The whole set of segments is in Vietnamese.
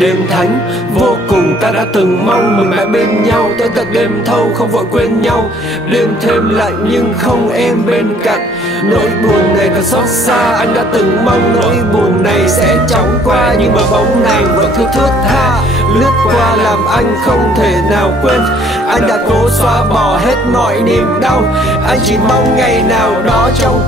Đêm thánh, vô cùng ta đã từng mong mình mãi bên nhau. Tới tận đêm thâu không vội quên nhau. Đêm thêm lạnh nhưng không em bên cạnh. Nỗi buồn này thật xót xa, Anh đã từng mong. Nỗi buồn này sẽ chóng qua, Nhưng mà bóng này vẫn cứ thướt tha. Lướt qua làm anh không thể nào quên. Anh đã cố xóa bỏ hết mọi niềm đau. Anh chỉ mong ngày nào đó trong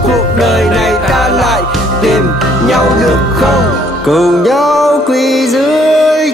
cuộc đời này ta lại tìm nhau được không? Cùng nhau quỳ dưới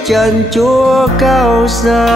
Trần chúa cao xa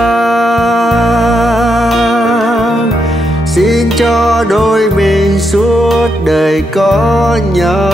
xin cho đôi mình suốt đời có nhau.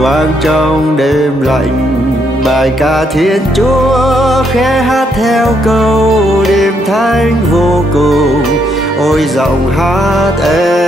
Vang trong đêm lạnh, bài ca thiên chúa khẽ hát theo câu đêm thánh vô cùng. Ôi giọng hát em